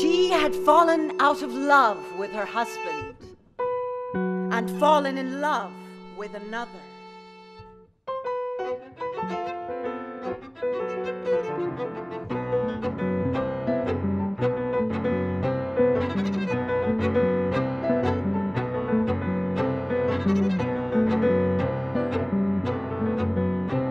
She had fallen out of love with her husband and fallen in love with another.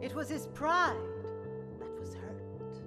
It was his pride that was hurt.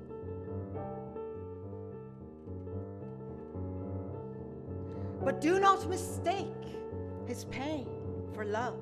But do not mistake his pain for love.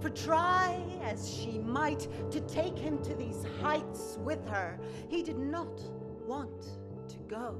For try as she might to take him to these heights with her, he did not want to go.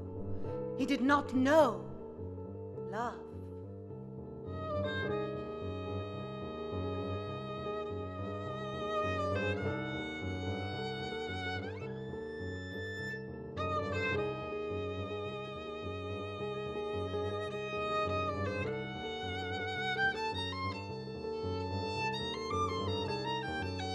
He did not know love.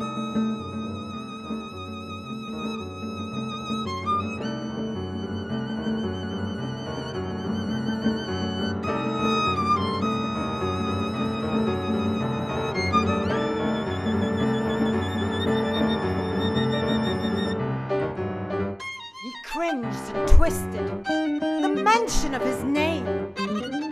He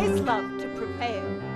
his love to prevail.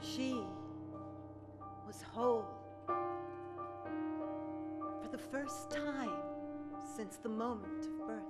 She was whole for the first time since the moment of birth.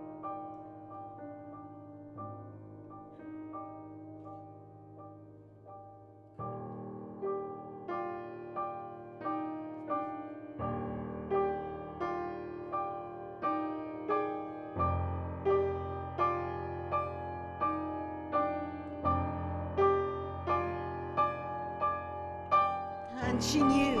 And she knew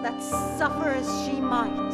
that suffer as she might,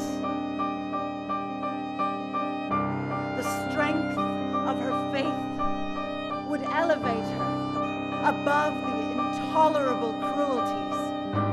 the strength of her faith would elevate her above the intolerable cruelties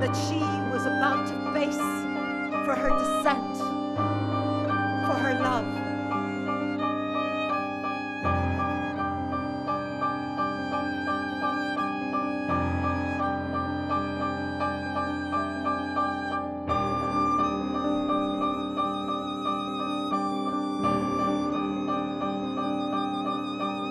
that she was about to face for her dissent, for her love.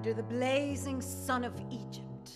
Under the blazing sun of Egypt.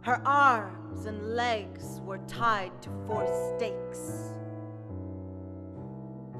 Her arms and legs were tied to four stakes.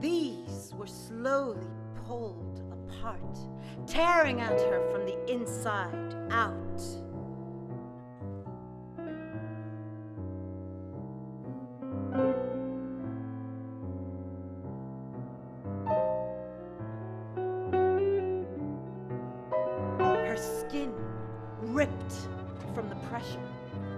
These were slowly pulled apart, tearing at her from the inside out.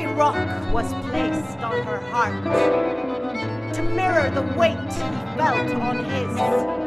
Heavy rock was placed on her heart to mirror the weight he felt on his.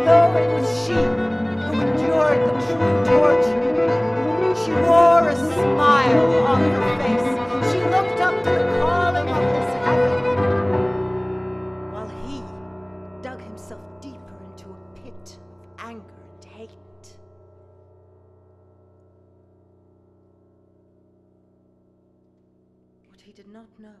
that he did not know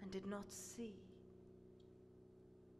and did not see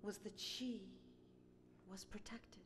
was that she was protected.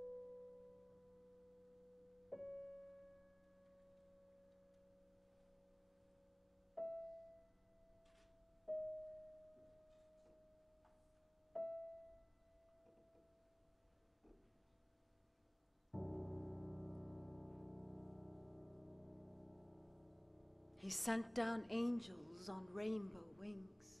He sent down angels on rainbow wings.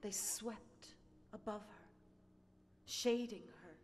They swept above her, shading her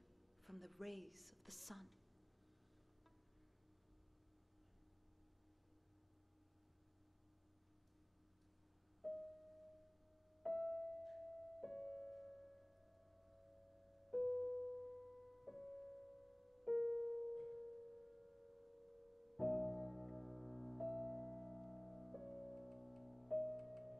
from the rays of the sun.